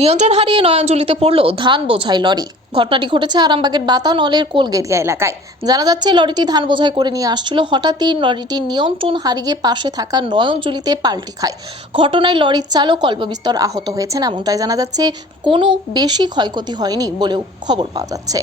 নিয়ন্ত্রণ হারিয়ে নয়নজুলিতে পড়ল ধান বোঝাই লরি। ঘটনাটি ঘটেছে আরামবাগের বাতানলের কোলগেরিয়া এলাকায়। জানা যাচ্ছে, লরিটি ধান বোঝাই করে নিয়ে আসছিল। হঠাৎই লরিটি নিয়ন্ত্রণ হারিয়ে পাশে থাকা নয়নজুলিতে পাল্টি খায়। ঘটনায় লরির চালক অল্পবিস্তর আহত হয়েছেন, এমনটাই জানা যাচ্ছে। কোনো বেশি ক্ষয়ক্ষতি হয়নি বলেও খবর পাওয়া যাচ্ছে।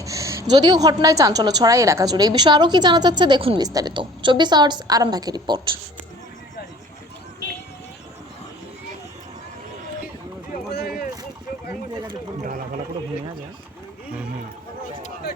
যদিও ঘটনায় চাঞ্চল্য ছড়ায় এলাকা জুড়ে, এই বিষয়ে আরও কি জানা যাচ্ছে দেখুন বিস্তারিত। চব্বিশ আওয়ার্স, আরামবাগের রিপোর্ট।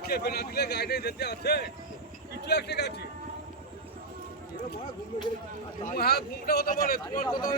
চেপে না দিলে গাড়িটা যেতে আছে কিছু একটা গাছি হ্যাঁ ঘুমটা হতে পারে তোমার হয়তো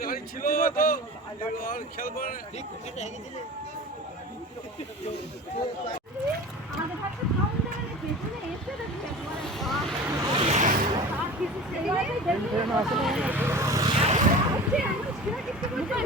গাড়ি ছিল তো আর খেয়াল করে না।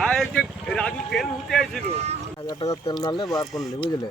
হ্যাঁ এই যে রাজু তেল উঠে ছিল হাজার টাকা তেল ঢাললে বার করলি বুঝলে?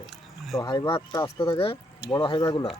তো হাইবারটা আসতে থাকে বড় হাইবাগুলা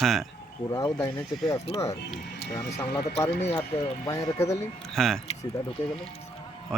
হ্যাঁ। পুরাও দাইনে চেপে আসলো আর কি। আমি সামলাতে পারিনি আর বাঁয়ে রেখে দিলি। হ্যাঁ। সিধা ঢুকে গেল।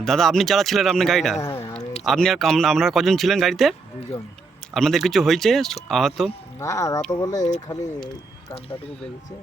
দাদা আপনি চালাচ্ছিলেন আপনার গাড়িটা? হ্যাঁ হ্যাঁ আপনি আর আপনারা কজন ছিলেন গাড়িতে? দুজন। আপনাদের কিছু হয়েছে? আহত? না আঘাত বলে খালি এই কানটাটুকু বেরিয়েছে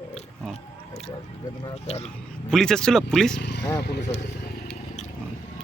পুলিশ এসেছিল? পুলিশ? হ্যাঁ পুলিশ আছে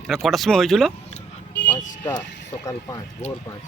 এটা কটার সময় হয়েছিল? পাঁচটা সকাল পাঁচ ভোর পাঁচ।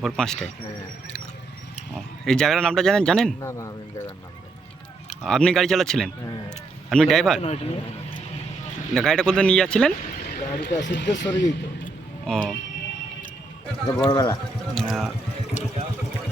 ভোর পাঁচটায়? হ্যাঁ। এই জায়গাটার নামটা জানেন? জানেন? না না আমি জায়গার নাম জানি না। আপনি গাড়ি চালাচ্ছিলেন? হ্যাঁ। আপনি ড্রাইভার? গাড়িটা কোথায় নিয়ে যাচ্ছিলেন? গাড়িটা সিদ্ধেশ্বরী তো। ও। ভোরবেলা।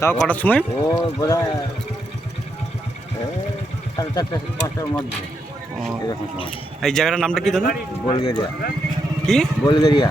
তাও কটার সময়? ও বোধ হয় সাড়ে চারটে পাঁচটার মধ্যে। ও, এরকম সময় এই জায়গাটার নামটা কি দাদা বলগেরিয়া। কি? বলগেরিয়া।